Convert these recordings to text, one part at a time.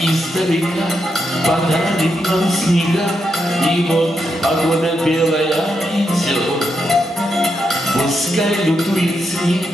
издалека подарит нам снега, И вот погода белая идет. Пускай лютует снег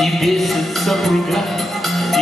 и бесится пруга,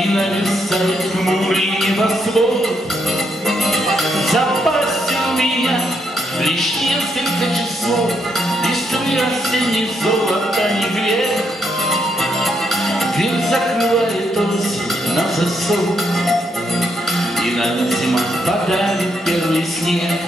И нависает хмурый небосвод. В запасе у меня лишь несколько часов, Листвы осенний золота не грех. Дверь закрывает осень на засов, зима подарит первый снег.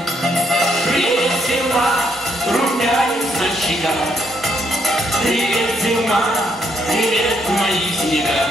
Привет, зима, румянец на щеках, Привет, зима, привет, мои снега.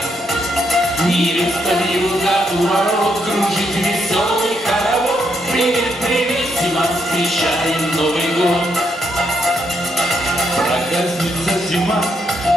Невеста вьюга у ворот кружит веселый хоровод. Привет, привет, зима, встречаем Новый год. Проказница зима,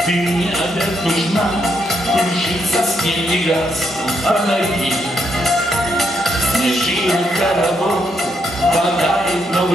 ты мне опять нужна. Кружится снег и гаснут фонари. Снежинок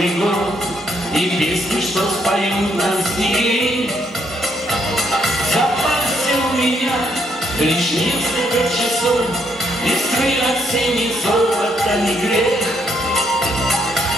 год И песни, что споют нам снеги. В запасе у меня лишь несколько часов Искры осенний золота не грех.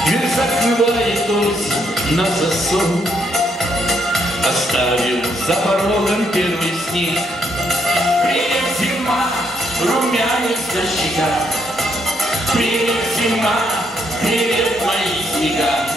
Дверь закрывает осень на засов. Оставил за порогом первый снег. Привет, зима, румянец на щеках. Привет, зима, привет, мои снега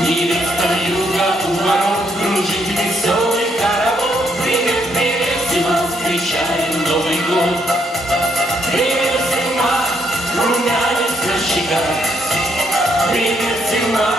Невеста юга у ворот кружит веселый хоровод Привет, привет, зима, встречаем Новый год Привет, зима, румянец на щеках Привет, зима,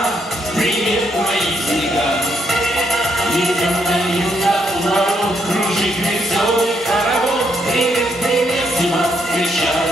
привет, мои снега на юга у ворот кружит веселый хоровод Привет, привет, зима, встречаем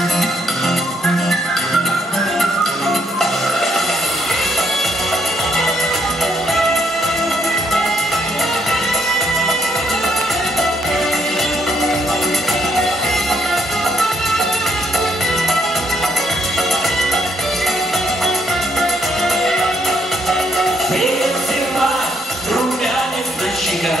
щеках.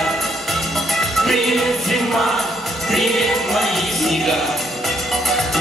Привет, зима, привет, мои снега.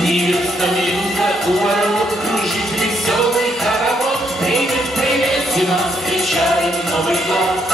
Невеста юга у ворот кружит веселый хоровод. Привет, привет, зима, встречаем Новый год.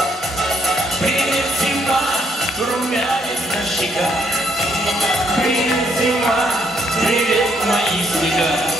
Привет, зима, румянец на щеках. Привет, зима, привет, мои снега.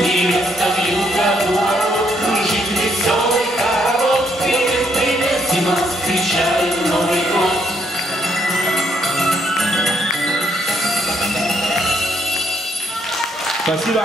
Невеста юга у Спасибо.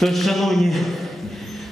Тож, шановні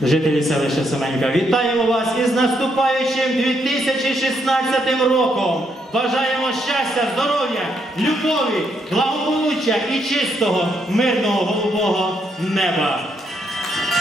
жителі селища Семенька, вітаємо вас із наступаючим 2016 роком. Бажаємо щастя, здоров'я, любові, благополуччя і чистого, мирного голубого неба.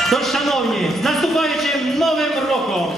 Тож, шановні, з наступаючим новим роком!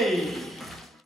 Amém!